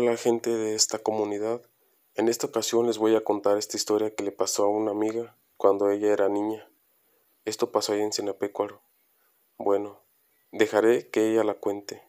Hola gente de esta comunidad. En esta ocasión les voy a contar esta historia que le pasó a una amiga cuando ella era niña. Esto pasó ahí en Sinapecuaro. Bueno, dejaré que ella la cuente.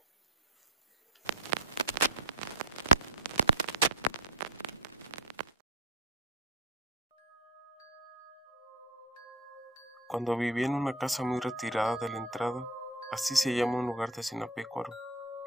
Cuando vivía en una casa muy retirada de la entrada, así se llama un lugar de Sinapecuaro,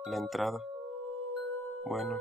la entrada. Bueno,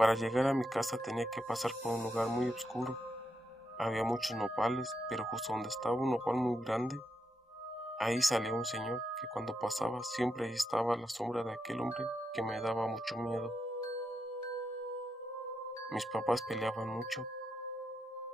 para llegar a mi casa tenía que pasar por un lugar muy oscuro. Había muchos nopales, pero justo donde estaba un nopal muy grande, ahí salía un señor que cuando pasaba siempre ahí estaba la sombra de aquel hombre que me daba mucho miedo. Mis papás peleaban mucho.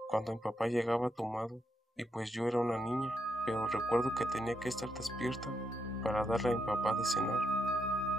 Cuando mi papá llegaba tomado, y pues yo era una niña, pero recuerdo que tenía que estar despierta para darle a mi papá de cenar,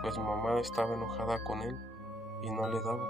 pues mi mamá estaba enojada con él y no le daba.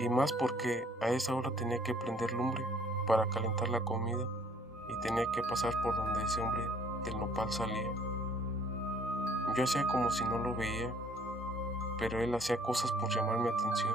Y más porque a esa hora tenía que prender lumbre para calentar la comida y tenía que pasar por donde ese hombre del nopal salía. Yo hacía como si no lo veía, pero él hacía cosas por llamar mi atención.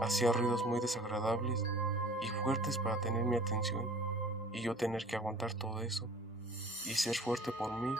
Hacía ruidos muy desagradables y fuertes para tener mi atención y yo tener que aguantar todo eso y ser fuerte por mí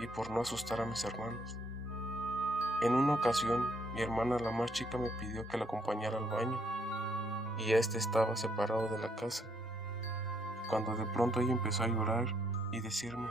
y por no asustar a mis hermanos. En una ocasión, mi hermana la más chica me pidió que la acompañara al baño, y este estaba separado de la casa, cuando de pronto ella empezó a llorar y decirme,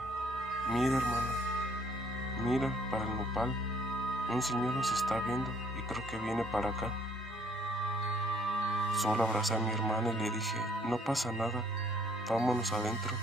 mira hermana, mira para el nopal, un señor nos está viendo y creo que viene para acá. Solo abracé a mi hermana y le dije, no pasa nada, vámonos adentro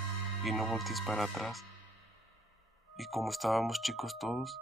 y no voltees para atrás. Y como estábamos chicos todos,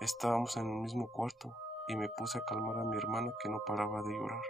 Estábamos en el mismo cuarto y me puse a calmar a mi hermana que no paraba de llorar.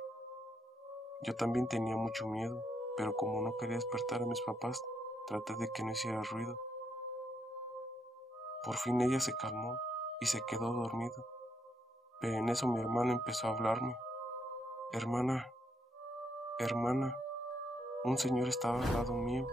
Yo también tenía mucho miedo, pero como no quería despertar a mis papás, traté de que no hiciera ruido. Por fin ella se calmó y se quedó dormida, pero en eso mi hermana empezó a hablarme. Hermana, hermana, un señor estaba al lado mío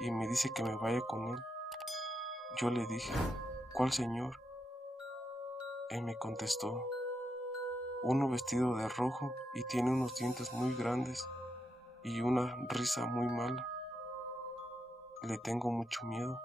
y me dice que me vaya con él. Yo le dije, ¿cuál señor? Él me contestó, uno vestido de rojo y tiene unos dientes muy grandes y una risa muy mala. Le tengo mucho miedo,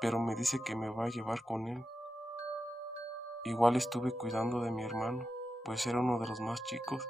pero me dice que me va a llevar con él. Igual estuve cuidando de mi hermano, pues era uno de los más chicos,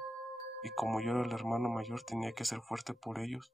y como yo era el hermano mayor tenía que ser fuerte por ellos.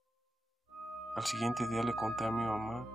Al siguiente día le conté a mi mamá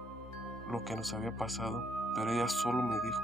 lo que nos había pasado, pero ella solo me dijo,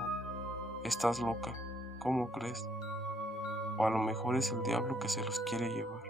Estás loca, ¿cómo crees? O a lo mejor es el diablo que se los quiere llevar.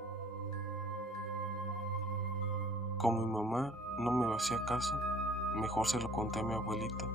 Como mi mamá no me hacía caso, mejor se lo conté a mi abuelita.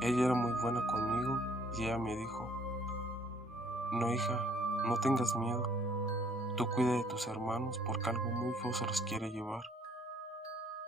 Ella era muy buena conmigo y ella me dijo, no hija, no tengas miedo, tú cuida de tus hermanos porque algo muy feo se los quiere llevar,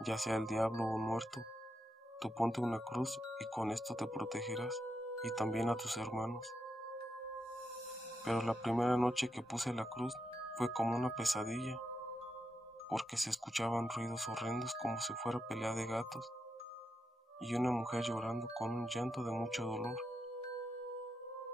ya sea el diablo o muerto, tú ponte una cruz y con esto te protegerás y también a tus hermanos. Pero la primera noche que puse la cruz fue como una pesadilla, porque se escuchaban ruidos horrendos como si fuera pelea de gatos, y una mujer llorando con un llanto de mucho dolor.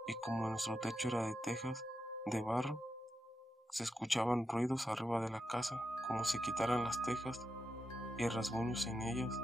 Y como nuestro techo era de tejas, de barro, se escuchaban ruidos arriba de la casa, como si quitaran las tejas y rasguños en ellas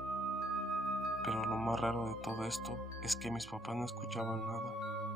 pero lo más raro de todo esto es que mis papás no escuchaban nada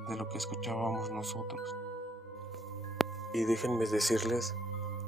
de lo que escuchábamos nosotros. Y déjenme decirles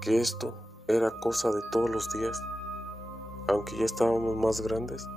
que esto era cosa de todos los días. Aunque ya estábamos más grandes,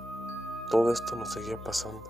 todo esto nos seguía pasando.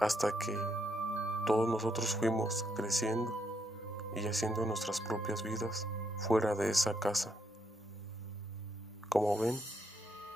Hasta que todos nosotros fuimos creciendo y haciendo nuestras propias vidas fuera de esa casa. Como ven,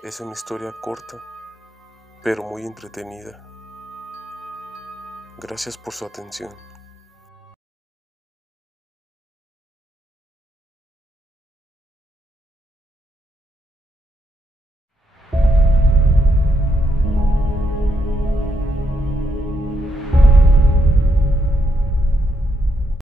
es una historia corta pero muy entretenida. Gracias por su atención.